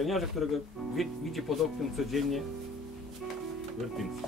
Ochroniarza, którego wi- widzi pod oknem codziennie Wertyński.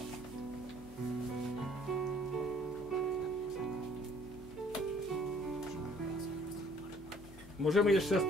Możemy jeszcze raz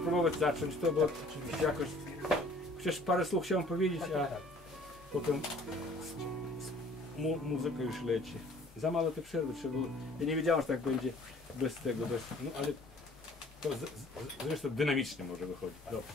spróbować zacząć to, bo oczywiście jakoś... Przecież parę słów chciałem powiedzieć, a potem mu, muzyka już leci. Za mało te przerwy trzeba. Ja nie wiedziałem, że tak będzie bez tego, bez... No ale to z, z, zresztą dynamicznie może wychodzić. Dobrze.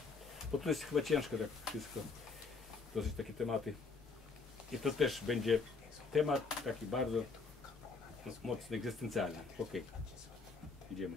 Bo to jest chyba ciężko tak wszystko. Dosyć takie tematy. I to też będzie temat taki bardzo mocno egzystencjalny. Okej. Idziemy.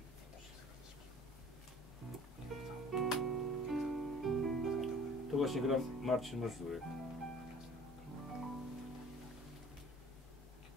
To właśnie gra Marcin Mazurek.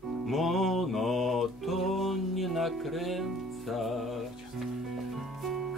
Monotonnie nakręcać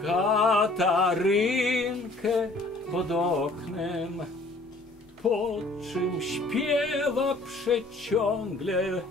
Katarynkę pod oknem, po czym śpiewa przeciągle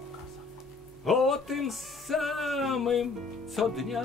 o tym samym co dnia.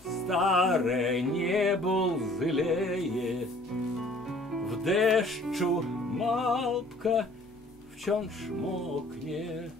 Stare niebo łzy leje, w deszczu małpka wciąż moknie.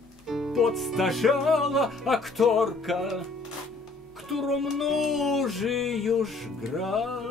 Podstarzała aktorka, którą nuży już gra.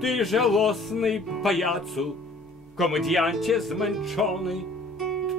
Ty żałosny pajacu, komediancie zmęczony,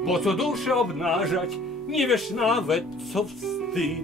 po co duszę obnażać, nie wiesz nawet co wstyd.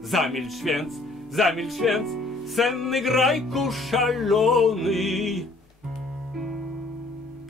Zamilcz więc, zamilcz więc, senny grajku szalony.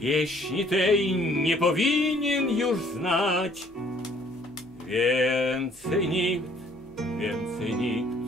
Pieśni tej nie powinien już znać. Więcej nikt, więcej nikt.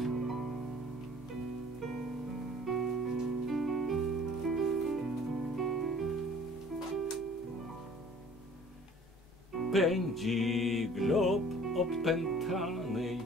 Pędzi glob opętany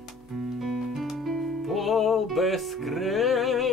po bezkresnym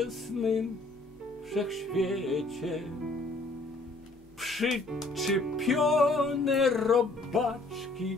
wszechświecie przyczepione robaczki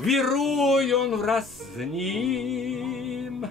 wirują wraz z nim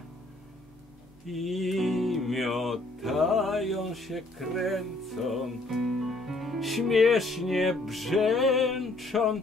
i miotają się kręcą, śmiesznie brzęczą,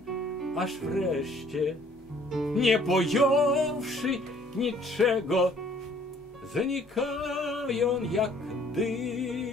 aż wreszcie, nie pojąwszy niczego, znikają jak dym.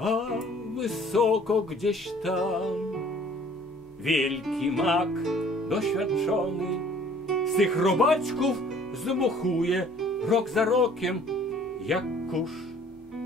A wysoko gdzieś tam wielki mak doświadczony z tych robaczków zdmuchuje rok za rokiem jak kurz.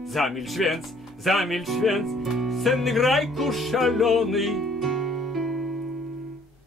Zamilcz więc, zamilcz więc, senny grajku szalony.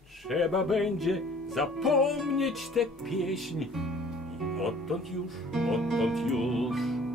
Trzeba będzie zapomnieć tę pieśń i odtąd już, odtąd już.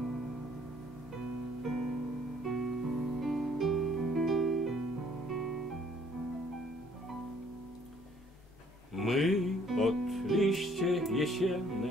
My od liście jesienne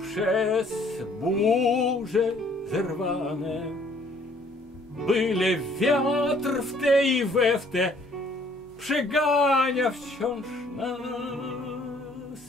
przez burze zerwane byle wiatr w te i we w te przegania wciąż nas.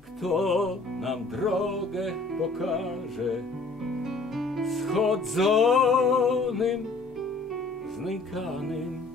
Kto nam drogę pokaże schodzonym, znękanym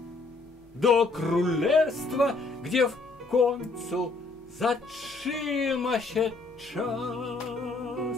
do królestwa, gdzie w końcu zatrzyma się czas.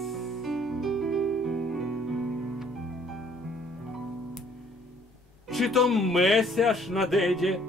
Czy to Mesjasz nadejdzie,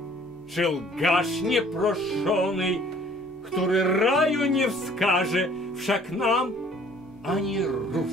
czy lgasz nieproszony, który raju nie wskaże, wszak nam ani róż.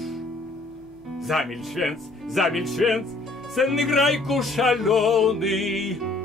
Zamilcz więc, zamilcz więc, senny grajku szalony.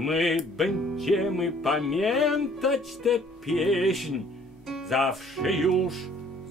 Ми będziemy pamiętać tę pieśń zawsze już,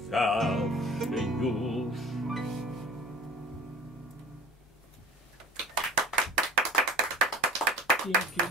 zawsze już. Dzięki.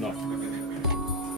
No.